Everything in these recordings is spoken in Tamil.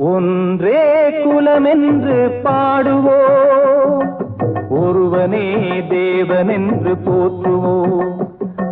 ஒன்றே குலமென்று பாடுவோம். ஒருவனே தேவனென்று போற்றுவோம்.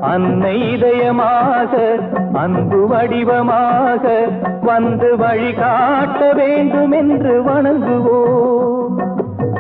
அன்னை இதயமாக அன்பு வடிவமாக வந்து வழிகாட்ட வேண்டும் என்று வணங்குவோம்.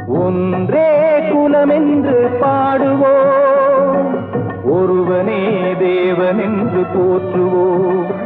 ஒன்றே குலமென்று பாடுவோம். ஒருவனே தேவனென்று போற்றுவோம்.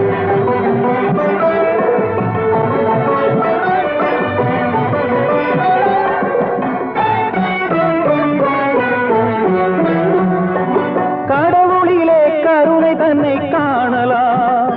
கருணை தன்னை காணலாம்.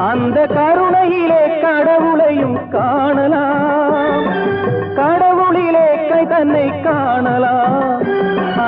அந்த கருணையிலே கடவுளையும் காணலாம். கடவுளிலே கை தன்னை காணலாம்.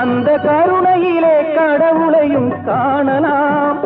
அந்த கருணையிலே கடவுளையும் காணலாம்.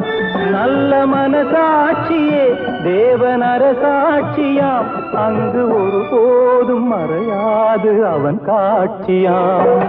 நல்ல மனசாட்சியே தேவனர சாட்சியாம் அங்கு ஒருபோதும் மறையாது அவன் காட்சியாம்.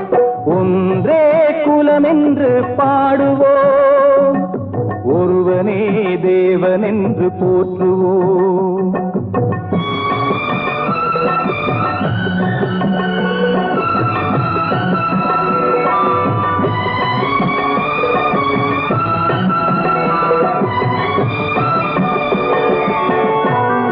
ஒன்றே குலமென்று பாடுவோம். ஒருவனே தேவன் என்று போற்றுவோம்.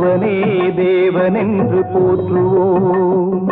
ஒருவனே தேவனென்று போற்றுவோம்.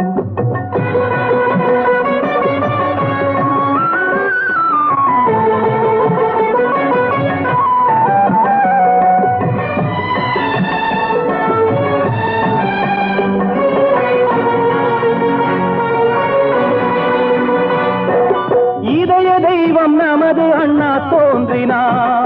இதய தெய்வம் நமது அண்ணா தோன்றினார்.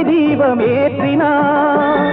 கொள்கை தீபம் ஏற்றினார்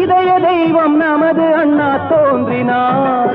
இதய தெய்வம் நமது அண்ணா தோன்றினார்.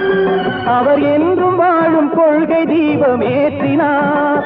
அவர் என்றும் வாழும் கொள்கை தீபம் ஏற்றினார்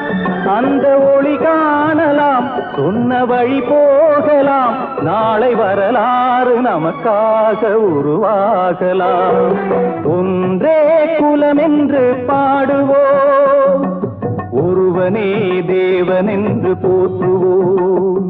அந்த ஒளி காணலாம் சொன்ன வழி போகலாம் நாளை வரலாறு நமக்காக உருவாகலாம். ஒன்றே குலம் என்று பாடுவோம் ஒருவனே தேவன் என்று போற்றுவோம்.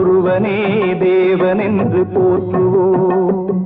ஒருவனே தேவனென்று போற்றுவோம்.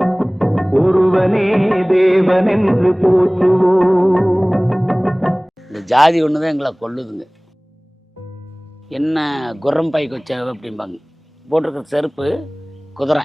ஒருவனே தேவனென்று போற்றுவோம். இந்த ஜாதி ஒன்று தான் எங்களை கொல்லுதுங்க. என்ன குரம் பைக்கு வச்ச அப்படிம்பாங்க. போட்டிருக்கிற செருப்பு குதிரை.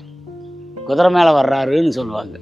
குதிரை மேலே வர்றாருன்னு சொல்லுவாங்க.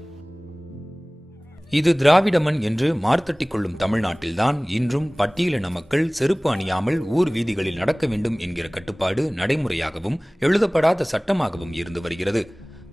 இது திராவிடமன் என்று மார்த்தட்டிக் கொள்ளும் தமிழ்நாட்டில்தான் இன்றும் பட்டியலின மக்கள் செருப்பு அணியாமல் ஊர் வீதிகளில் நடக்க வேண்டும் என்கிற கட்டுப்பாடு நடைமுறையாகவும் எழுதப்படாத சட்டமாகவும் இருந்து வருகிறது.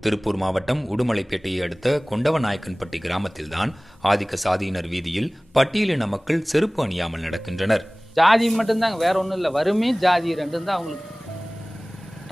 திருப்பூர் மாவட்டம் உடுமலைப்பேட்டையை அடுத்த கொண்டவநாயக்கன்பட்டி கிராமத்தில்தான் ஆதிக்க சாதியினர் வீதியில் பட்டியலின மக்கள் செருப்பு அணியாமல் நடக்கின்றனர். ஜாதி மட்டும்தாங்க வேற ஒன்றும் இல்லை. வறுமை ஜாதி ரெண்டும் தான் அவங்களுக்கு.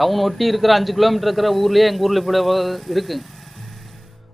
டவுன் ஒட்டி இருக்கிற அஞ்சு கிலோமீட்டர் இருக்கிற ஊர்லேயே எங்கள் ஊரில் இப்படி இருக்குது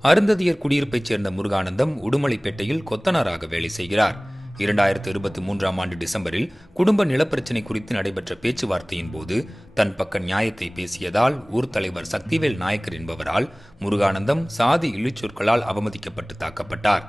அருந்ததியர் குடியிருப்பைச் சேர்ந்த முருகானந்தம் உடுமலைப்பேட்டையில் கொத்தனாராக வேலை செய்கிறார். இரண்டாயிரத்து இருபத்தி மூன்றாம் ஆண்டு டிசம்பரில் குடும்ப நிலப்பிரச்சினை குறித்து நடைபெற்ற பேச்சுவார்த்தையின் போது தன் பக்க நியாயத்தை பேசியதால் ஊர் தலைவர் சக்திவேல் நாயக்கர் என்பவரால் முருகானந்தம் சாதி இழிச்சொற்களால் அவமதிக்கப்பட்டு தாக்கப்பட்டார்.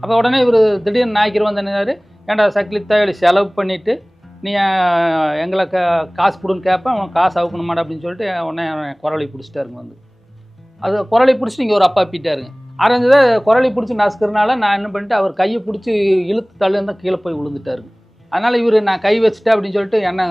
அப்போ உடனே இவர் திடீர்னு நாயக்கர் வந்து என்னது ஏன்டா சக்கிலி தேவையை செலவு பண்ணிட்டு நீ எங்களை காசு கொடுன்னு கேட்பேன் அவன் காசு அவுக்கணுமாடா அப்படின்னு சொல்லிட்டு உடனே அவன் குரலை பிடிச்சிட்டாருங்க வந்து. அது குரலை பிடிச்சி நீங்கள் ஒரு அப்பா பீட்டாருங்க. அரைஞ்சதை குரலை பிடிச்சி நசுக்கிறனால நான் என்ன பண்ணிட்டு அவர் கையை பிடிச்சி இழுத்து தள்ளுந்தான் தான் கீழே போய் விழுந்துட்டாருங்க. அதனால் இவர் நான் கை வச்சுட்டேன் அப்படின்னு சொல்லிட்டு என்ன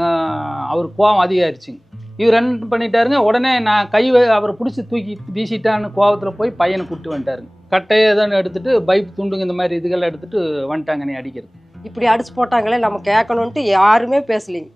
அவர் கோவம் அதிகரிச்சுங்க இவர் என்ன பண்ணிட்டாருங்க உடனே நான் கை அவரை பிடிச்சி தூக்கி வீசிட்டான்னு கோவத்தில் போய் பையனை கூப்பிட்டு வந்துட்டாருங்க. கட்டையை தான் எடுத்துகிட்டு பைப் துண்டுங்க இந்த மாதிரி இதுகள்லாம் எடுத்துகிட்டு வந்துட்டாங்க நீ அடிக்கிறது இப்படி அடிச்சு போட்டாங்களே நம்ம கேட்கணுன்ட்டு யாருமே பேசலைங்க.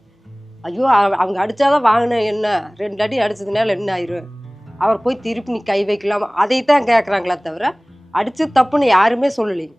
ஐயோ அவங்க அடித்தாதான் வாங்கினேன் என்ன? ரெண்டு அடி அடிச்சதுனால என்ன ஆயிரும்? அவர் போய் திருப்பி நீ கை வைக்கலாமா? அதை தான் கேட்குறாங்களே தவிர அடிச்சு தப்புன்னு யாருமே சொல்லலைங்க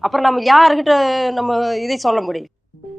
அப்புறம் நம்ம யாருக்கிட்ட நம்ம இதை சொல்ல முடியும்?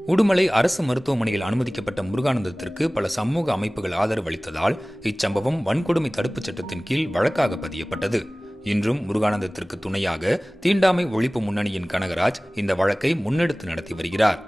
உடுமலை அரசு மருத்துவமனையில் அனுமதிக்கப்பட்ட முருகானந்தத்திற்கு பல சமூக அமைப்புகள் ஆதரவு அளித்ததால் இச்சம்பவம் வன்கொடுமை தடுப்புச் சட்டத்தின் கீழ் வழக்காக பதியப்பட்டது. இன்றும் முருகானந்தத்திற்கு துணையாக தீண்டாமை ஒழிப்பு முன்னணியின் கனகராஜ் இந்த வழக்கை முன்னெடுத்து நடத்தி வருகிறார்.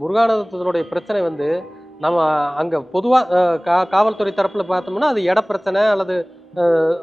முருகானந்தத்தினுடைய பிரச்சனை வந்து நம்ம அங்கே பொதுவாக கா காவல்துறை தரப்பில் பார்த்தோம்னா அது இட பிரச்சனை அல்லது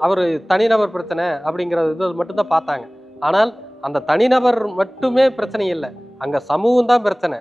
அவர் தனிநபர் பிரச்சனை அப்படிங்கிற இது மட்டும்தான் பார்த்தாங்க. ஆனால் அந்த தனிநபர் மட்டுமே பிரச்சனை இல்லை. அங்கே சமூகம் தான் பிரச்சனை.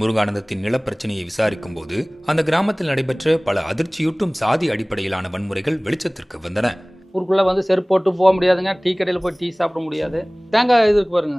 முருகானந்தத்தின் நிலப்பிரச்சனையை விசாரிக்கும் போது அந்த கிராமத்தில் நடைபெற்ற பல அதிர்ச்சியூட்டும் சாதி அடிப்படையிலான வன்முறைகள் வெளிச்சத்திற்கு வந்தன. ஊருக்குள்ளே வந்து செருப்பு போட்டு போக முடியாதுங்க. டீ கடையில் போய் டீ சாப்பிட முடியாது. தேங்காய் இது இருக்கு பாருங்க.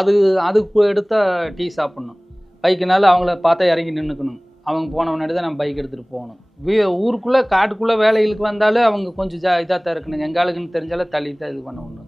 அது அதுக்கு எடுத்தா டீ சாப்பிட்ணும். பைக்குனால அவங்கள பார்த்தா இறங்கி நின்றுக்கணும் அவங்க போன முன்னாடி தான் நம்ம பைக் எடுத்துகிட்டு போகணும். வீ ஊருக்குள்ளே காட்டுக்குள்ளே வேலைகளுக்கு வந்தாலும் அவங்க கொஞ்சம் ஜா இதாக தான் இருக்கணுங்க எங்கள் ஆளுக்குன்னு தள்ளி தான் இது பண்ண ஒன்று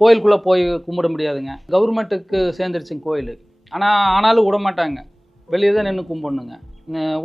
கோயிலுக்குள்ளே போய் கும்பிட முடியாதுங்க. கவர்மெண்ட்டுக்கு சேர்ந்துருச்சுங்க கோயில். ஆனால் ஆனாலும் விட மாட்டாங்க. வெளியே தான் நின்று கும்பிடணுங்க.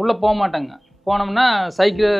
உள்ளே போக மாட்டாங்க. போனோம்னா சைக்கிள்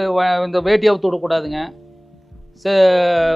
இந்த வேட்டி அவுத்து விடக்கூடாதுங்க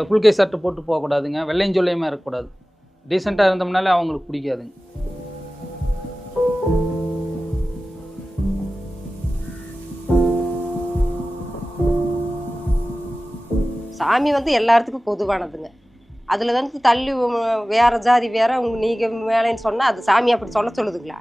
ஃபுல் கை சட்டை போட்டு போகக்கூடாதுங்க வெள்ளையும் சொல்லையுமே இருக்கக்கூடாது டீசெண்டாக இருந்தோம்னாலே அவங்களுக்கு பிடிக்காதுங்க. சாமி வந்து எல்லாத்துக்கும் பொதுவானதுங்க. அதில் வந்து தள்ளி வேறு வேற ஜாதி வேற உங்க நீங்கள் வேலைன்னு சொன்னால் அது சாமி அப்படி சொல்ல சொல்லுதுங்களா?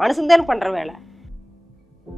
மனுஷன் தானே பண்ணுற வேலை.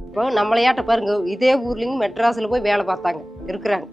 இப்போ நம்மளையாட்ட பாருங்க இதே ஊர்லேயும் மெட்ராஸில் போய் வேலை பார்த்தாங்க இருக்கிறாங்க.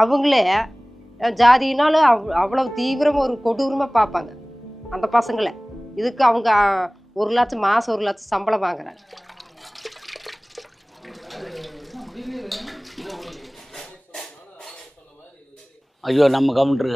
அவங்களே ஜாதினாலும் அவ் அவ்வளோ தீவிரமாக ஒரு கொடூரமாக பார்ப்பாங்க அந்த பசங்களை. இதுக்கு அவங்க ஒரு லட்சம் மாதம் ஒரு லட்சம் சம்பளம் வாங்குறாங்க. ஐயோ நம்ம கவுண்டரு.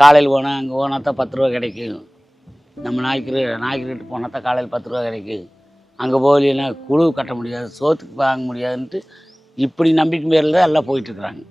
காலையில் போனால் அங்கே போனால் தான் பத்து ரூபா கிடைக்கும். நம்ம நாய்க்கு நாய்க்கிட்டு போனால் தான் காலையில் பத்து ரூபா கிடைக்கும். அங்கே போகலைன்னா குழு கட்ட முடியாது சோத்துக்கு வாங்க முடியாதுன்ட்டு இப்படி நம்பிக்கை பேரில் தான் எல்லாம் போயிட்டுருக்குறாங்க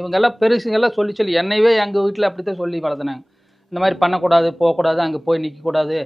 இவங்கெல்லாம் பெருசுங்கெல்லாம் சொல்லி சொல்லி என்னையவே எங்கள் வீட்டில் அப்படி தான் சொல்லி வளர்த்துனாங்க. இந்த மாதிரி பண்ணக்கூடாது போகக்கூடாது அங்கே போய் நிற்கக்கூடாது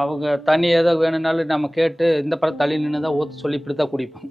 அவங்க தண்ணி ஏதோ வேணும்னாலும் நம்ம கேட்டு இந்த படம் தள்ளி நின்று தான் ஊற்றி சொல்லி இப்படி தான் குடிப்பாங்க.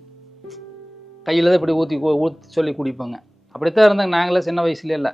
கையில் தான் இப்படி ஊற்றி ஊற்றி சொல்லி குடிப்பாங்க. அப்படித்தான் இருந்தாங்க. நாங்களே சின்ன வயசுல இல்லை.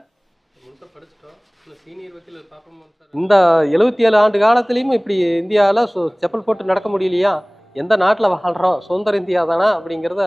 இந்த எழுபத்தி ஏழு ஆண்டு காலத்துலேயும் இப்படி இந்தியாவில் செப்பல் போட்டு நடக்க முடியலையா? எந்த நாட்டில் வாழ்கிறோம் சுதந்திர இந்தியா தானா? அப்படிங்கிறத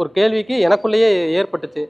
ஒரு கேள்விக்கு எனக்குள்ளேயே ஏற்பட்டுச்சு.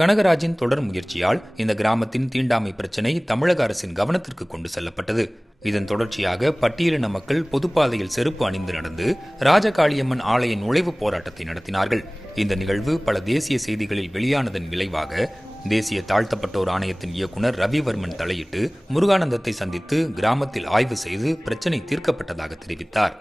கனகராஜின் தொடர் முயற்சியால் இந்த கிராமத்தின் தீண்டாமை பிரச்சினை தமிழக அரசின் கவனத்திற்கு கொண்டு செல்லப்பட்டது. இதன் தொடர்ச்சியாக பட்டியலின மக்கள் பொதுப்பாதையில் செருப்பு அணிந்து நடந்து ராஜகாளியம்மன் ஆலய நுழைவு போராட்டத்தை நடத்தினார்கள். இந்த நிகழ்வு பல தேசிய செய்திகளில் வெளியானதன் விளைவாக தேசிய தாழ்த்தப்பட்டோர் ஆணையத்தின் இயக்குனர் ரவிவர்மன் தலையிட்டு முருகானந்தத்தை சந்தித்து கிராமத்தில் ஆய்வு செய்து பிரச்சினை தீர்க்கப்பட்டதாக தெரிவித்தார்.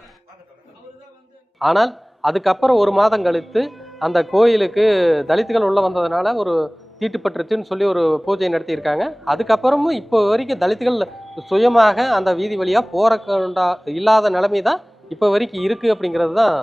ஆனால் அதுக்கப்புறம் ஒரு மாதம் கழித்து அந்த கோயிலுக்கு தலித்துகள் உள்ள வந்ததுனால ஒரு தீட்டுப்பட்டுருச்சுன்னு சொல்லி ஒரு பூஜை நடத்தியிருக்காங்க. அதுக்கப்புறமும் இப்போ வரைக்கும் தலித்துகள் சுயமாக அந்த வீதி வழியாக போறக்கண்டா இல்லாத நிலைமை தான் இப்போ வரைக்கும் இருக்குது அப்படிங்கிறது தான்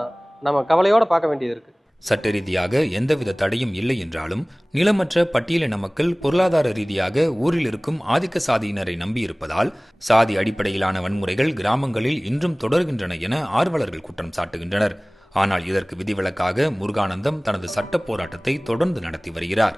நம்ம கவலையோடு பார்க்க வேண்டியது இருக்குது சட்ட ரீதியாக எந்தவித தடையும் இல்லை என்றாலும் நிலமற்ற பட்டியலின மக்கள் பொருளாதார ரீதியாக ஊரில் இருக்கும் ஆதிக்க சாதியினரை நம்பியிருப்பதால் சாதி அடிப்படையிலான வன்முறைகள் கிராமங்களில் இன்றும் தொடர்கின்றன என ஆர்வலர்கள் குற்றம் சாட்டுகின்றனர். ஆனால் இதற்கு விதிவிலக்காக முருகானந்தம் தனது சட்ட போராட்டத்தை தொடர்ந்து நடத்தி வருகிறார்.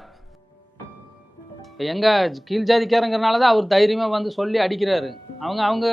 இப்போ எங்கள் கீழ் ஜாதிக்காரங்கிறனால தான் அவர் தைரியமாக வந்து சொல்லி அடிக்கிறாரு. அவங்க அவங்க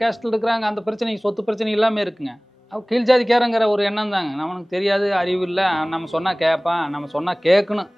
கேஸ்டில் இருக்கிறாங்க அந்த பிரச்சனை சொத்து பிரச்சனை இல்லாமல் இருக்குங்க. அவர் கீழ் ஜாதிக்காரங்கிற ஒரு எண்ணம் தாங்க. நம்மளுக்கு தெரியாது அறிவு இல்லை. நம்ம சொன்னால் கேட்பான் நம்ம சொன்னால் கேட்கணும்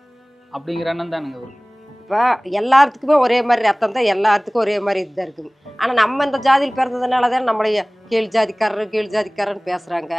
அப்படிங்கிற எண்ணம் தானுங்க அவர் இப்போ எல்லாத்துக்குமே ஒரே மாதிரி ரத்தம் தான் எல்லாத்துக்கும் ஒரே மாதிரி இதுதான் இருக்குது. ஆனால் நம்ம இந்த ஜாதியில் பிறந்ததுனால தான் நம்மளைய கீழ் ஜாதிக்காரர் கீழ் ஜாதிக்காரன்னு பேசுகிறாங்க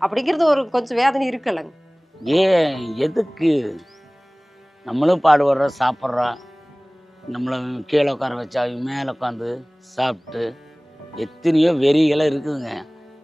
அப்படிங்கிறது ஒரு கொஞ்சம் வேதனை இருக்குல்லங்க. ஏன் எதுக்கு? நம்மளும் பாடுபடுறோம் சாப்பிட்றோம். நம்மளை கீழே உட்கார வச்சா அவங்க மேலே உட்காந்து சாப்பிட்டு எத்தனையோ வெறிகளாக இருக்குதுங்க.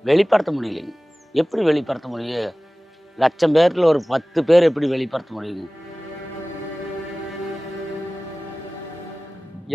வெளிப்படுத்த முடியலைங்க. எப்படி வெளிப்படுத்த முடியும் லட்சம் பேரில் ஒரு பத்து பேர் எப்படி வெளிப்படுத்த முடியுங்க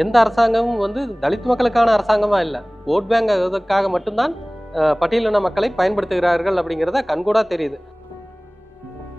எந்த அரசாங்கமும் வந்து தலித் மக்களுக்கான அரசாங்கமாக இல்லை. ஓட் பேங்க் அதற்காக மட்டும்தான் பட்டியலின மக்களை பயன்படுத்துகிறார்கள் அப்படிங்கிறத கண்கூடாக தெரியுது.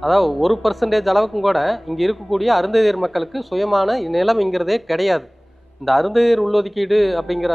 அதாவது ஒரு பர்சன்டேஜ் அளவுக்கும் கூட இங்கே இருக்கக்கூடிய அருந்ததியர் மக்களுக்கு சுயமான நிலம்ங்கிறதே கிடையாது. இந்த அருந்ததியர் உள்ளொதுக்கீடு அப்படிங்கிற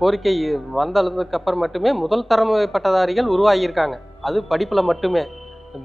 கோரிக்கை வந்ததுக்கு அப்புறம் மட்டுமே முதல் தரமுறை பட்டதாரிகள் உருவாகியிருக்காங்க. அது படிப்பில் மட்டுமே.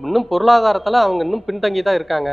இன்னும் பொருளாதாரத்தில் அவங்க இன்னும் பின்தங்கி தான் இருக்காங்க.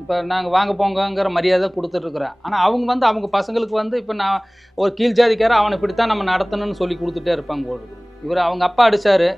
இப்போ நாங்கள் வாங்க போங்கங்கிற மரியாதை கொடுத்துட்ருக்குறேன். ஆனால் அவங்க வந்து அவங்க பசங்களுக்கு வந்து இப்போ நான் ஒரு கீழ் ஜாதிக்காரன் அவனை இப்படித்தான் நம்ம நடத்தணும்னு சொல்லி கொடுத்துட்டே இருப்பாங்க போல இவர் அவங்க அப்பா அடித்தார்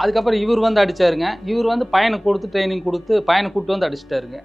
அதுக்கப்புறம் இவர் வந்து அடிச்சாருங்க. இவர் வந்து பையனை கொடுத்து ட்ரைனிங் கொடுத்து பையனை கூட்டு வந்து அடிச்சிட்டாருங்க.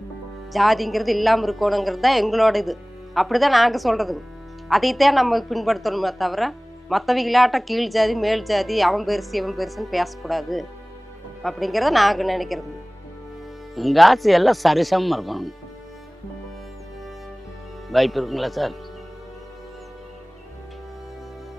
ஜாதிங்கிறது இல்லாமல் இருக்கணுங்கிறது தான் எங்களோட இது. அப்படிதான் நாங்கள் சொல்கிறதுங்க அதைத்தான் நம்ம பின்படுத்தணுமே தவிர மற்றவங்களாட்ட கீழ் ஜாதி மேல் ஜாதி அவன் பெருசு இவன் பெருசுன்னு பேசக்கூடாது. அப்படிங்கிறத நாங்கள் நினைக்கிறது. உங்கள் ஆசை எல்லாம் சரிசமமாக இருக்கணும் வாய்ப்பு இருக்குங்களா சார்?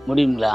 முடியுங்களா?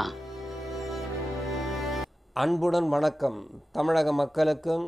அன்புடன் வணக்கம். தமிழக மக்களுக்கும்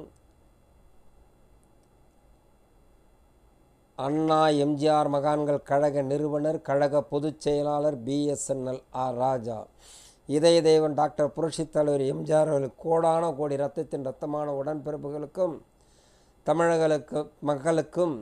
அண்ணா எம்ஜிஆர் மகான்கள் கழக நிறுவனர் கழக பொதுச் செயலாளர் பிஎஸ்என்எல் ஆர் ராஜா. இதய தேவன் டாக்டர் புரட்சித் தலைவர் எம்ஜிஆர் அவர்கள் கோடான கோடி ரத்தத்தின் ரத்தமான உடன்பிறப்புகளுக்கும் தமிழர்களுக்கு மக்களுக்கும்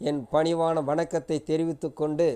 என் பணிவான வணக்கத்தை தெரிவித்துக்கொண்டு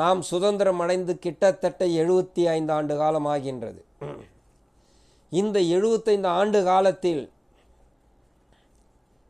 நாம் சுதந்திரம் அடைந்து கிட்டத்தட்ட எழுபத்தி ஐந்து ஆண்டு காலமாகின்றது. இந்த எழுபத்தைந்து ஆண்டு காலத்தில்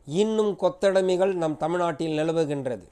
இன்னும் கொத்தடைமைகள் நம் தமிழ்நாட்டில் நிலவுகின்றது.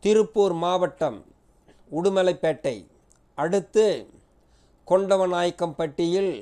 திருப்பூர் மாவட்டம் உடுமலைப்பேட்டை அடுத்து கொண்டவநாயக்கம்பட்டியில்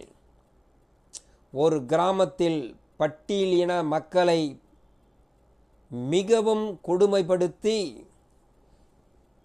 ஒரு கிராமத்தில் பட்டியலின மக்களை மிகவும் கொடுமைப்படுத்தி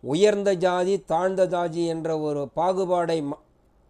உயர்ந்த ஜாதி தாழ்ந்த ஜாதி என்ற ஒரு பாகுபாடை ம-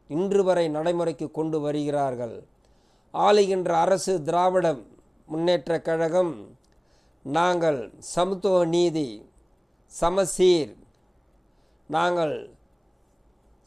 இன்று வரை நடைமுறைக்கு கொண்டு வருகிறார்கள். ஆளுகின்ற அரசு திராவிட முன்னேற்ற கழகம் நாங்கள் சமத்துவ நீதி சமசீர் நாங்கள்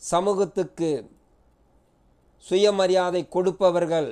சமூகத்துக்கு சுயமரியாதை கொடுப்பவர்கள்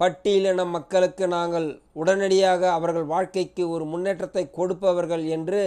பட்டியலின மக்களுக்கு நாங்கள் உடனடியாக அவர்கள் வாழ்க்கைக்கு ஒரு முன்னேற்றத்தை கொடுப்பவர்கள் என்று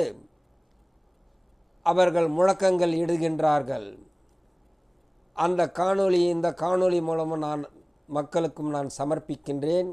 அவர்கள் முழக்கங்கள் இடுகின்றார்கள். அந்த காணொளி இந்த காணொளி மூலமாக நான் மக்களுக்கும் நான் சமர்ப்பிக்கின்றேன்.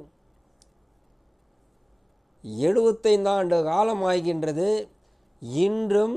எழுபத்தைந்து ஆண்டு காலம் ஆகின்றது. இன்றும்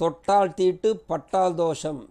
தொட்டால் தீட்டு பட்டால் தோஷம்.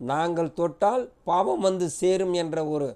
நாங்கள் தொட்டால் பாவம் வந்து சேரும் என்ற ஒரு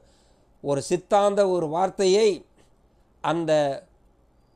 ஒரு சித்தாந்த ஒரு வார்த்தையை அந்த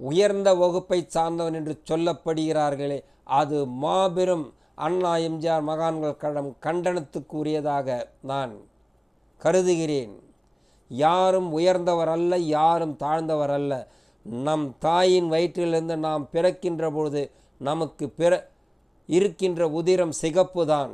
உயர்ந்த வகுப்பை சார்ந்தவன் என்று சொல்லப்படுகிறார்களே அது மாபெரும் அண்ணா எம்ஜிஆர் மகான்கள் கழகம் கண்டனத்துக்குரியதாக நான் கருதுகிறேன். யாரும் உயர்ந்தவர் அல்ல யாரும் தாழ்ந்தவர் அல்ல. நம் தாயின் வயிற்றிலிருந்து நாம் பிறக்கின்ற பொழுது நமக்கு பிற இருக்கின்ற உதிரம் சிகப்பு தான்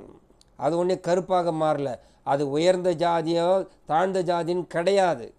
அது ஒன்றே கருப்பாக மாறல. அது உயர்ந்த ஜாதியோ தாழ்ந்த ஜாதின்னு கிடையாது.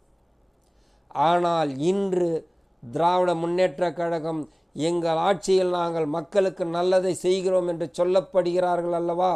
ஆனால் இன்று திராவிட முன்னேற்றக் கழகம் எங்கள் ஆட்சியில் நாங்கள் மக்களுக்கு நல்லதை செய்கிறோம் என்று சொல்லப்படுகிறார்கள் அல்லவா?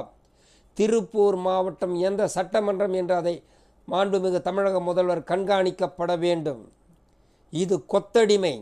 திருப்பூர் மாவட்டம் எந்த சட்டமன்றம் என்று அதை மாண்புமிகு தமிழக முதல்வர் கண்காணிக்கப்பட வேண்டும். இது கொத்தடிமை.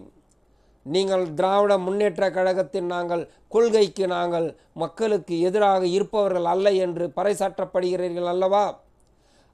நீங்கள் திராவிட முன்னேற்ற கழகத்தின் நாங்கள் கொள்கைக்கு நாங்கள் மக்களுக்கு எதிராக இருப்பவர்கள் அல்ல என்று பறைசாற்றப்படுகிறீர்கள் அல்லவா?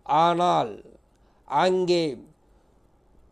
ஆனால் அங்கே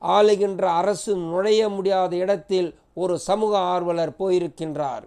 ஆளுகின்ற அரசு நுழைய முடியாத இடத்தில் ஒரு சமூக ஆர்வலர் போயிருக்கின்றார்.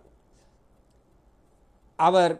அவர்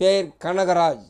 பேர் கனகராஜ்.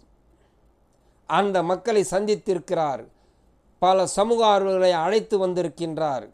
அந்த மக்களை சந்தித்திருக்கிறார். பல சமூக ஆர்வலர்களை அழைத்து வந்திருக்கின்றார்.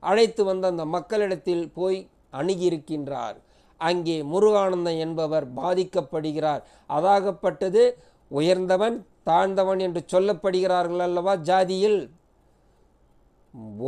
அழைத்து வந்த அந்த மக்களிடத்தில் போய் அணுகியிருக்கின்றார். அங்கே முருகானந்தன் என்பவர் பாதிக்கப்படுகிறார். அதாகப்பட்டது உயர்ந்தவன் தாழ்ந்தவன் என்று சொல்லப்படுகிறார்கள் அல்லவா ஜாதியில்?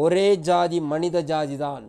ஒரே ஜாதி மனித ஜாதிதான்.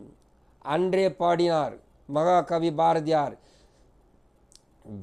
அன்றே பாடினார். மகாகவி பாரதியார்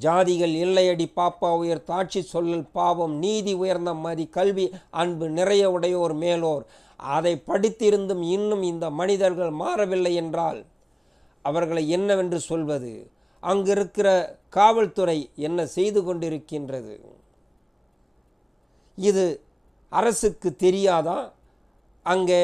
ஜாதிகள் இல்லையடி பாப்பா உயர் தாட்சி சொல்லல் பாவம் நீதி உயர்ந்த மதி கல்வி அன்பு நிறைய உடையோர் மேலோர். அதை படித்திருந்தும் இன்னும் இந்த மனிதர்கள் மாறவில்லை என்றால் அவர்களை என்னவென்று சொல்வது? அங்கிருக்கிற காவல்துறை என்ன செய்து கொண்டிருக்கின்றது? இது அரசுக்கு தெரியாதா? அங்கே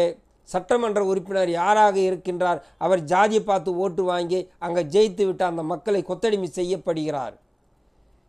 சட்டமன்ற உறுப்பினர் யாராக இருக்கின்றார்? அவர் ஜாதியை பார்த்து ஓட்டு வாங்கி அங்கே ஜெயித்து விட்டு அந்த மக்களை கொத்தடிமை செய்யப்படுகிறார்.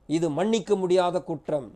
இது மன்னிக்க முடியாத குற்றம்.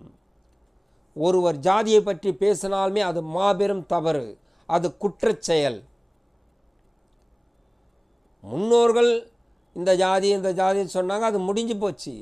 ஒருவர் ஜாதியை பற்றி பேசினாலுமே அது மாபெரும் தவறு. அது குற்றச் செயல். முன்னோர்கள் இந்த ஜாதி இந்த ஜாதின்னு சொன்னாங்க அது முடிஞ்சு போச்சு.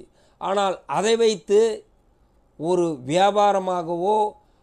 ஆனால் அதை வைத்து ஒரு வியாபாரமாகவோ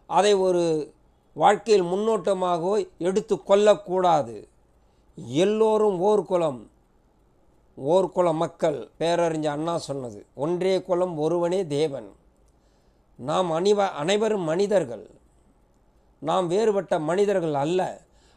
அதை ஒரு வாழ்க்கையில் முன்னோட்டமாக எடுத்து கொள்ளக்கூடாது. எல்லோரும் ஓர் குலம் ஓர் குல மக்கள். பேரறிஞர் அண்ணா சொன்னது ஒன்றே குலம் ஒருவனே தேவன். நாம் அணிவ அனைவரும் மனிதர்கள். நாம் வேறுபட்ட மனிதர்கள் அல்ல.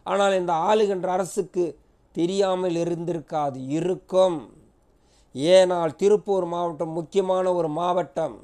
ஆனால் இந்த ஆளுகின்ற அரசுக்கு தெரியாமல் இருந்திருக்காது இருக்கும். ஏனால் திருப்பூர் மாவட்டம் முக்கியமான ஒரு மாவட்டம்.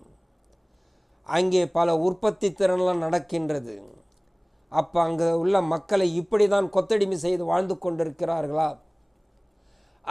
அங்கே பல உற்பத்தி திறன்லாம் நடக்கின்றது. அப்போ அங்கே உள்ள மக்களை இப்படி தான் கொத்தடிமை செய்து வாழ்ந்து கொண்டிருக்கிறார்களா?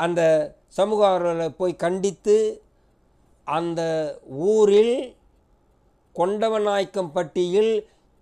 அந்த சமூக போய் கண்டித்து அந்த ஊரில் கொண்டவநாயக்கம்பட்டியில்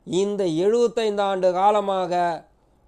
இந்த எழுபத்தைந்து ஆண்டு காலமாக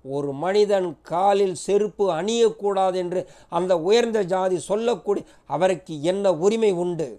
ஒரு மனிதன் காலில் செருப்பு அணியக்கூடாது என்று அந்த உயர்ந்த ஜாதி சொல்லக்கூடிய அவருக்கு என்ன உரிமை உண்டு?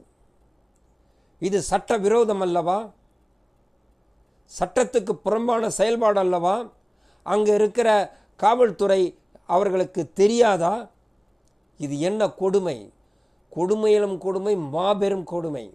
இது சட்ட விரோதம் அல்லவா? சட்டத்துக்கு புறம்பான செயல்பாடு அல்லவா? அங்கே இருக்கிற காவல்துறை அவர்களுக்கு தெரியாதா? இது என்ன கொடுமை? கொடுமையிலும் கொடுமை மாபெரும் கொடுமை.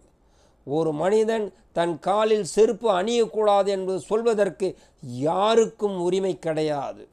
ஒரு மனிதன் தன் காலில் செருப்பு அணியக்கூடாது என்பது சொல்வதற்கு யாருக்கும் உரிமை கிடையாது.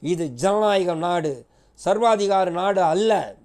இது ஜனநாயக நாடு சர்வாதிகார நாடு அல்ல.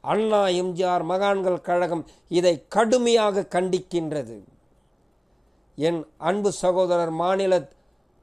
அண்ணா எம்ஜிஆர் மகான்கள் கழகம் இதை கடுமையாக கண்டிக்கின்றது. என் அன்பு சகோதரர் மாநில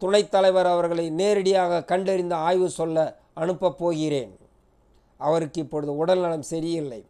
துணைத் தலைவர் அவர்களை நேரடியாக கண்டறிந்து ஆய்வு சொல்ல அனுப்பப் போகிறேன். அவருக்கு இப்பொழுது உடல்நலம் சரியில்லை.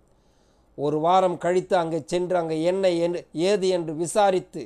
ஒரு வாரம் கழித்து அங்கே சென்று அங்கே என்ன என்று ஏது என்று விசாரித்து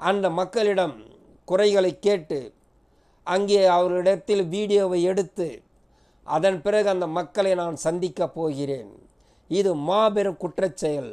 அந்த மக்களிடம் குறைகளை கேட்டு அங்கே அவரிடத்தில் வீடியோவை எடுத்து அதன் பிறகு அந்த மக்களை நான் சந்திக்கப் போகிறேன். இது மாபெரும் குற்றச்செயல்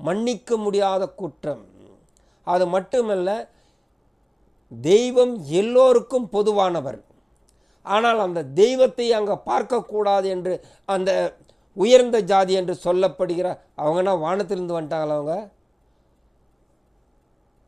மன்னிக்க முடியாத குற்றம். அது மட்டுமல்ல தெய்வம் எல்லோருக்கும் பொதுவானவர். ஆனால் அந்த தெய்வத்தை அங்கே பார்க்கக்கூடாது என்று அந்த உயர்ந்த ஜாதி என்று சொல்லப்படுகிற அவங்கன்னா வானத்திலிருந்து வந்துட்டாங்களா அவங்க?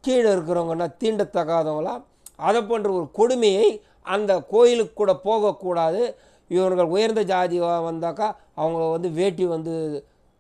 கீழே இருக்கிறவங்கன்னா தீண்டத்தகாதவங்களா? அதை போன்ற ஒரு கொடுமையை அந்த கோயிலுக்கு கூட போகக்கூடாது. இவர்கள் உயர்ந்த ஜாதி வந்தாக்கா அவங்க வந்து வேட்டி வந்து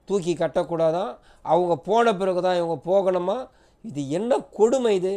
தூக்கி கட்டக்கூடாதான். அவங்க போன பிறகு தான் இவங்க போகணுமா? இது என்ன கொடுமை இது?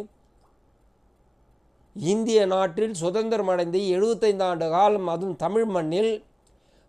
இந்திய நாட்டில் சுதந்திரம் அடைந்து எழுபத்தைந்து ஆண்டு காலம் அதுவும் தமிழ் மண்ணில்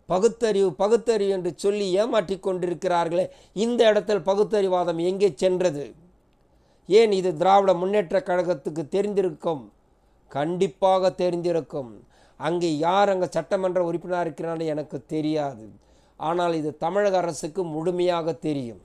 பகுத்தறிவு பகுத்தறிவு என்று சொல்லி ஏமாற்றி கொண்டிருக்கிறார்களே. இந்த இடத்தில் பகுத்தறிவாதம் எங்கே சென்றது? ஏன் இது திராவிட முன்னேற்ற கழகத்துக்கு தெரிந்திருக்கும்? கண்டிப்பாக தெரிந்திருக்கும். அங்கே யார் அங்கே சட்டமன்ற உறுப்பினர் இருக்கிறான்னு எனக்கு தெரியாது. ஆனால் இது தமிழக அரசுக்கு முழுமையாக தெரியும்.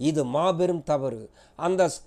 இது மாபெரும் தவறு. அந்த ஸ்-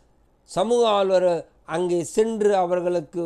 சமூக ஆள்வர் அங்கே சென்று அவர்களுக்கு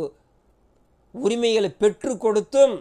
உரிமைகளை பெற்று கொடுத்தும்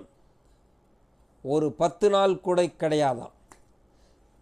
ஒரு பத்து நாள் கூட கிடையாதாம்.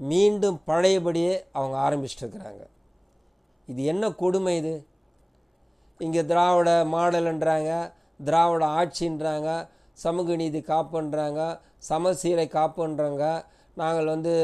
மீண்டும் பழையபடியே அவங்க ஆரம்பிச்சிட்ருக்கிறாங்க இது என்ன கொடுமை இது? இங்கே திராவிட மாடல்ன்றாங்க திராவிட ஆட்சின்றாங்க சமூக நீதி காப்புன்றாங்க சமசீரை காப்புன்றாங்க நாங்கள் வந்து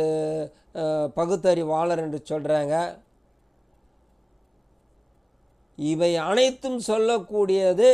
பகுத்தறிவாளர் என்று சொல்கிறாங்க இவை அனைத்தும் சொல்லக்கூடியது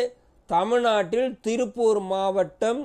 தமிழ்நாட்டில் திருப்பூர் மாவட்டம்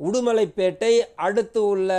உடுமலைப்பேட்டை அடுத்து உள்ள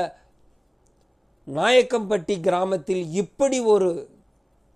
நாயக்கம்பட்டி கிராமத்தில் இப்படி ஒரு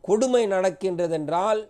கொடுமை நடக்கின்றதென்றால்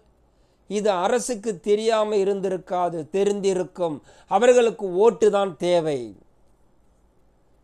இது அரசுக்கு தெரியாமல் இருந்திருக்காது தெரிந்திருக்கும். அவர்களுக்கு ஓட்டு தான் தேவை.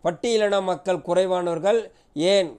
பட்டியலின மக்கள் குறைவானவர்கள் ஏன்?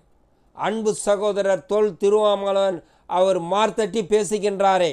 அன்பு சகோதரர் தொல் திருவாமலன் அவர் மார்த்தட்டி பேசுகின்றாரே.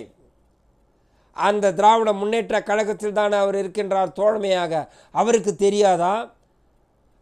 அந்த திராவிட முன்னேற்ற கழகத்தில் தானே அவர் இருக்கின்றார் தோழமையாக. அவருக்கு தெரியாதா?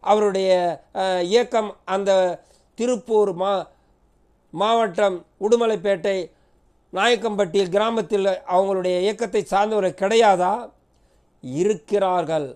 அவருடைய இயக்கம் அந்த திருப்பூர் மா மாவட்டம் உடுமலைப்பேட்டை நாயக்கம்பட்டியில் கிராமத்தில் அவங்களுடைய இயக்கத்தை சார்ந்தவர்கள் கிடையாதா? இருக்கிறார்கள்.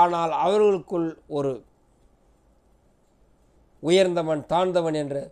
ஆனால் அவர்களுக்குள் ஒரு உயர்ந்தவன் தாழ்ந்தவன் என்று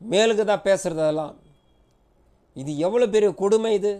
மேலுக்கு தான் பேசுகிறதெல்லாம் இது எவ்வளோ பெரிய கொடுமை இது?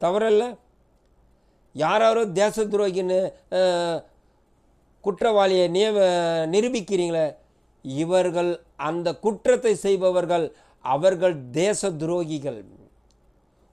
தவறல்ல. யாராரோ தேச துரோகின்னு குற்றவாளியை நியம நிரூபிக்கிறீங்களே இவர்கள் அந்த குற்றத்தை செய்பவர்கள் அவர்கள் தேச துரோகிகள்.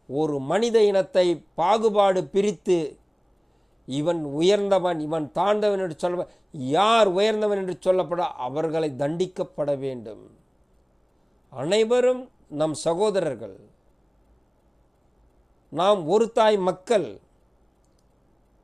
ஒரு மனித இனத்தை பாகுபாடு பிரித்து இவன் உயர்ந்தவன் இவன் தாழ்ந்தவன் என்று சொல்ல யார் உயர்ந்தவன் என்று சொல்லப்பட அவர்களை தண்டிக்கப்பட வேண்டும். அனைவரும் நம் சகோதரர்கள். நாம் ஒரு தாய் மக்கள்.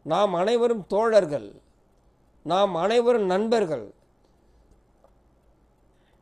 நாம் அனைவரும் தோழர்கள். நாம் அனைவரும் நண்பர்கள்.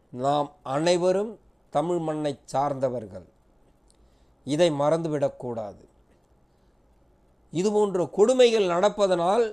நாம் அனைவரும் தமிழ் மண்ணை சார்ந்தவர்கள். இதை மறந்துவிடக்கூடாது. இதுபோன்ற கொடுமைகள் நடப்பதனால்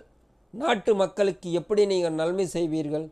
நாட்டு மக்களுக்கு எப்படி நீங்கள் நன்மை செய்வீர்கள்?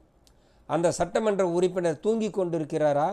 அந்த சட்டமன்ற உறுப்பினர் தூங்கி கொண்டிருக்கிறாரா?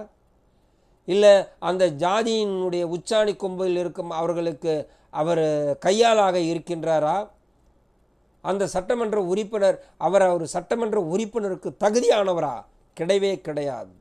இல்லை அந்த ஜாதியினுடைய உச்சாணி கொம்பில் இருக்கும் அவர்களுக்கு அவர் கையாளாக இருக்கின்றாரா? அந்த சட்டமன்ற உறுப்பினர் அவர் அவர் சட்டமன்ற உறுப்பினருக்கு தகுதியானவரா? கிடையவே கிடையாது.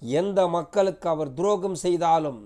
எந்த மக்களுக்கு அவர் துரோகம் செய்தாலும்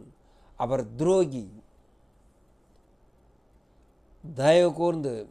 அவர் துரோகி தயவு கூர்ந்து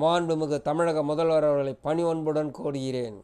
மாண்புமிகு தமிழக முதல்வர் அவர்களை பணி ஒன்புடன் கோருகிறேன்.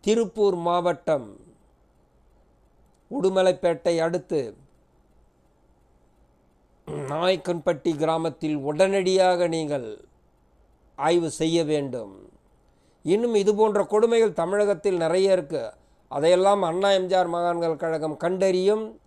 திருப்பூர் மாவட்டம் உடுமலைப்பேட்டை அடுத்து நாய்க்கன்பட்டி கிராமத்தில் உடனடியாக நீங்கள் ஆய்வு செய்ய வேண்டும். இன்னும் இது போன்ற கொடுமைகள் தமிழகத்தில் நிறைய இருக்கு. அதையெல்லாம் அண்ணா எம்ஜிஆர் மகான்கள் கழகம் கண்டறியும்.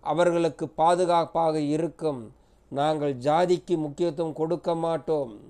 அவர்களுக்கு பாதுகாப்பாக இருக்கும். நாங்கள் ஜாதிக்கு முக்கியத்துவம் கொடுக்க மாட்டோம்.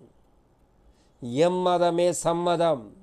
எம்மதமே சம்மதம்.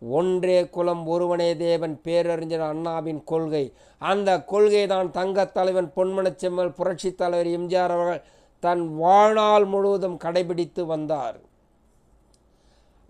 ஒன்றே குலம் ஒருவனே தேவன் பேரறிஞர் அண்ணாவின் கொள்கை. அந்த கொள்கை தான் தங்கத் தலைவன் பொன்மனச்செம்மல் புரட்சித் தலைவர் எம்ஜிஆர் அவர்கள் தன் வாழ்நாள் முழுவதும் கடைபிடித்து வந்தார்.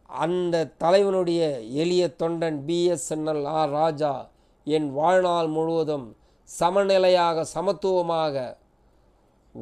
அந்த தலைவனுடைய எளிய தொண்டன் பிஎஸ்என்எல் ஆர் ராஜா என் வாழ்நாள் முழுவதும் சமநிலையாக சமத்துவமாக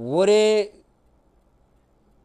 ஒரே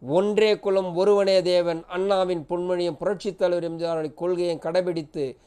ஒன்றே குலம் ஒருவனே தேவன் அண்ணாவின் பொன்மொழியும் புரட்சித் தலைவர் எம்ஜிஆருடைய கொள்கையை கடைபிடித்து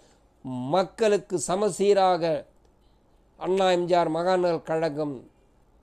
மக்களுக்கு சமசீராக அண்ணா எம்ஜிஆர் மகான்கள் கழகம்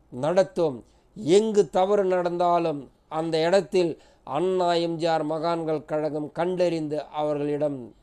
நடத்தும். எங்கு தவறு நடந்தாலும் அந்த இடத்தில் அண்ணா எம்ஜிஆர் மகான்கள் கழகம் கண்டறிந்து அவர்களிடம்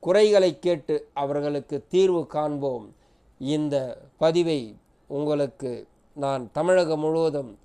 குறைகளை கேட்டு அவர்களுக்கு தீர்வு காண்போம். இந்த பதிவை உங்களுக்கு நான் தமிழகம் முழுவதும்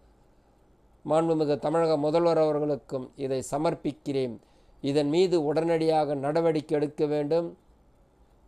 மாண்புமிகு தமிழக முதல்வர் அவர்களுக்கும் இதை சமர்ப்பிக்கிறேன். இதன் மீது உடனடியாக நடவடிக்கை எடுக்க வேண்டும்.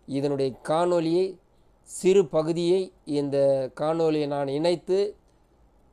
இதனுடைய காணொளியை சிறு பகுதியை இந்த காணொலியை நான் இணைத்து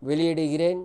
வெளியிடுகிறேன்.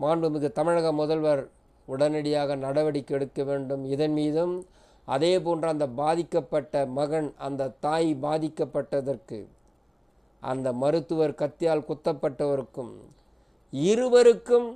மாண்புமிகு தமிழக முதல்வர் உடனடியாக நடவடிக்கை எடுக்க வேண்டும். இதன் மீதும் அதே போன்ற அந்த பாதிக்கப்பட்ட மகன் அந்த தாய் பாதிக்கப்பட்டதற்கு அந்த மருத்துவர் கத்தியால் குத்தப்பட்டவருக்கும் இருவருக்கும்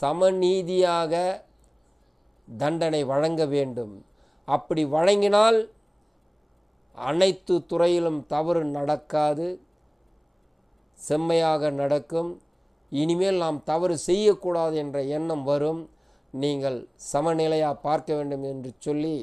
சமநீதியாக தண்டனை வழங்க வேண்டும். அப்படி வழங்கினால் அனைத்து துறையிலும் தவறு நடக்காது. செம்மையாக நடக்கும். இனிமேல் நாம் தவறு செய்யக்கூடாது என்ற எண்ணம் வரும். நீங்கள் சமநிலையாக பார்க்க வேண்டும் என்று சொல்லி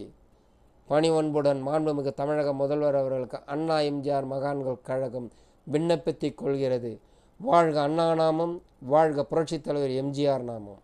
பணிவன்புடன் மாண்புமிகு தமிழக முதல்வர் அவர்களுக்கு அண்ணா எம்ஜிஆர் மகான்கள் கழகம் விண்ணப்பித்துக் கொள்கிறது. வாழ்க அண்ணா நாமம் வாழ்க புரட்சித் தலைவர் எம்ஜிஆர் நாமம்.